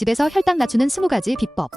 집에서 혈당 낮추는 20가지 비법.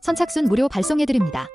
선착순 무료 발송해드립니다.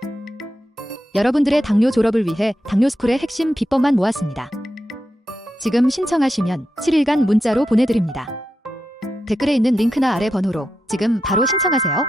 여러분들의 당뇨 졸업을 위해 당뇨스쿨의 핵심 비법만 모았습니다. 지금 신청하시면 7일간 문자로 보내드립니다. 댓글에 있는 링크나 아래 번호로 지금 바로 신청하세요.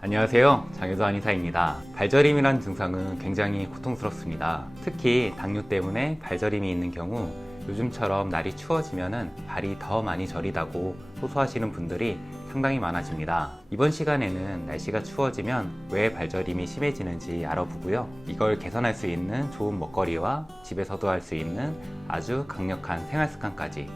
안녕하세요. 장효도 한의사입니다. 발저림이란 증상은 굉장히 고통스럽습니다. 특히 당뇨 때문에 발저림이 있는 경우 요즘처럼 날이 추워지면 발이 더 많이 저리다고 호소하시는 분들이 상당히 많아집니다. 이번 시간에는 날씨가 추워지면 왜 발저림이 심해지는지 알아보고요. 이걸 개선할 수 있는 좋은 먹거리와 집에서도 할 수 있는 아주 강력한 생활 습관까지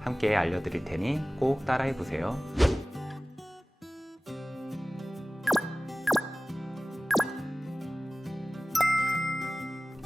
함께 알려드릴 테니 꼭 따라해 보세요.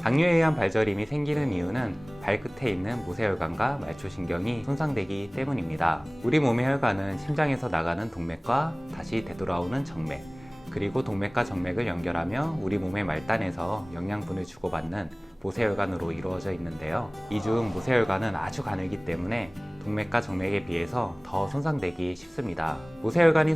당뇨에 의한 발저림이 생기는 이유는 발끝에 있는 모세혈관과 말초신경이 손상되기 때문입니다. 우리 몸의 혈관은 심장에서 나가는 동맥과 다시 되돌아오는 정맥, 그리고 동맥과 정맥을 연결하며 우리 몸의 말단에서 영양분을 주고받는 모세혈관으로 이루어져 있는데요. 이 중 모세혈관은 아주 가늘기 때문에 동맥과 정맥에 비해서 더 손상되기 쉽습니다. 모세혈관이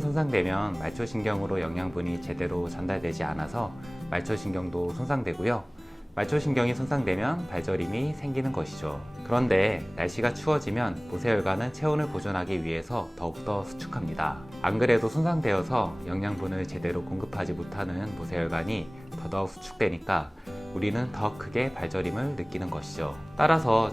손상되면 말초신경으로 영양분이 제대로 전달되지 않아서 말초신경도 손상되고요. 말초신경이 손상되면 발저림이 생기는 것이죠. 그런데 날씨가 추워지면 모세혈관은 체온을 보존하기 위해서 더욱더 수축합니다. 안 그래도 손상되어서 영양분을 제대로 공급하지 못하는 모세혈관이 더더욱 수축되니까 우리는 더 크게 발저림을 느끼는 것이죠. 따라서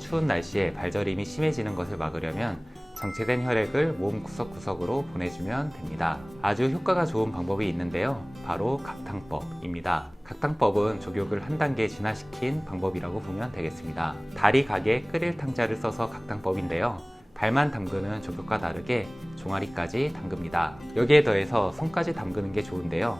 추운 날씨에 발저림이 심해지는 것을 막으려면 정체된 혈액을 몸 구석구석으로 보내주면 됩니다. 아주 효과가 좋은 방법이 있는데요. 바로 각탕법입니다. 각탕법은 족욕을 한 단계 진화시킨 방법이라고 보면 되겠습니다. 다리 각에 끓일 탕자를 써서 각탕법인데요. 발만 담그는 족욕과 다르게 종아리까지 담급니다. 여기에 더해서 손까지 담그는 게 좋은데요.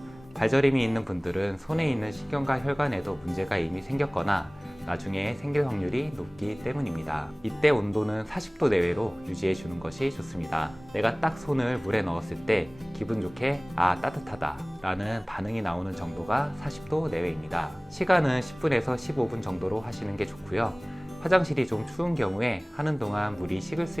발저림이 있는 분들은 손에 있는 신경과 혈관에도 문제가 이미 생겼거나 나중에 생길 확률이 높기 때문입니다. 이때 온도는 40도 내외로 유지해 주는 것이 좋습니다. 내가 딱 손을 물에 넣었을 때 기분 좋게 아 따뜻하다 라는 반응이 나오는 정도가 40도 내외입니다. 시간은 10분에서 15분 정도로 하시는 게 좋고요. 화장실이 좀 추운 경우에 하는 동안 물이 식을 수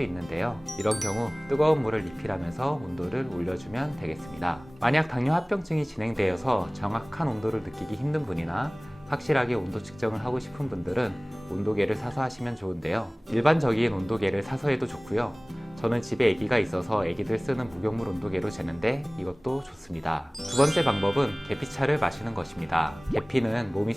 있는데요. 이런 경우 뜨거운 물을 리필하면서 온도를 올려주면 되겠습니다. 만약 당뇨 합병증이 진행되어서 정확한 온도를 느끼기 힘든 분이나 확실하게 온도 측정을 하고 싶은 분들은 온도계를 사서 하시면 좋은데요. 일반적인 온도계를 사서 해도 좋고요. 저는 집에 아기가 있어서 아기들 쓰는 목욕물 온도계로 재는데 이것도 좋습니다. 두 번째 방법은 계피차를 마시는 것입니다. 계피는 몸이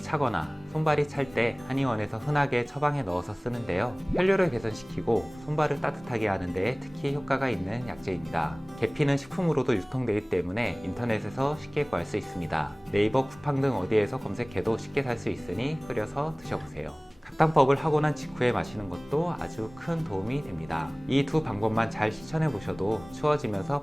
차거나 손발이 찰 때 한의원에서 흔하게 처방에 넣어서 쓰는데요. 혈류를 개선시키고 손발을 따뜻하게 하는 데 특히 효과가 있는 약재입니다. 계피는 식품으로도 유통되기 때문에 인터넷에서 쉽게 구할 수 있습니다. 네이버 쿠팡 등 어디에서 검색해도 쉽게 살 수 있으니 끓여서 드셔보세요. 각당법을 하고 난 직후에 마시는 것도 아주 큰 도움이 됩니다. 이 두 방법만 잘 실천해 보셔도 추워지면서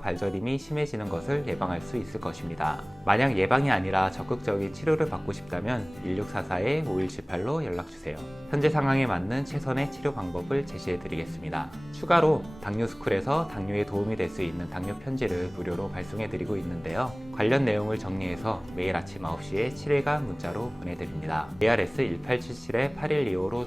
발저림이 심해지는 것을 예방할 수 있을 것입니다. 만약 예방이 아니라 적극적인 치료를 받고 싶다면 1644-5178로 연락 주세요. 현재 상황에 맞는 최선의 치료 방법을 제시해 드리겠습니다. 추가로 당뇨스쿨에서 당뇨에 도움이 될 수 있는 당뇨 편지를 무료로 발송해 드리고 있는데요. 관련 내용을 정리해서 매일 아침 9시에 7일간 문자로 보내드립니다. ARS 1877-8125로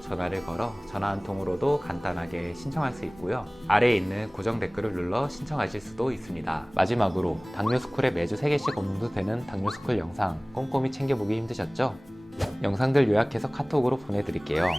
전화를 걸어 전화 한 통으로도 간단하게 신청할 수 있고요. 아래에 있는 고정 댓글을 눌러 신청하실 수도 있습니다. 마지막으로 당뇨스쿨에 매주 3개씩 업로드 되는 당뇨스쿨 영상 꼼꼼히 챙겨보기 힘드셨죠? 영상들 요약해서 카톡으로 보내드릴게요.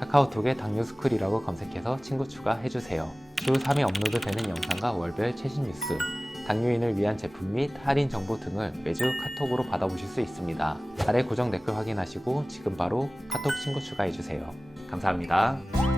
카카오톡에 당뇨스쿨이라고 검색해서 친구 추가해주세요. 주 3회 업로드되는 영상과 월별 최신 뉴스, 당뇨인을 위한 제품 및 할인 정보 등을 매주 카톡으로 받아보실 수 있습니다. 아래 고정 댓글 확인하시고 지금 바로 카톡 친구 추가해주세요. 감사합니다.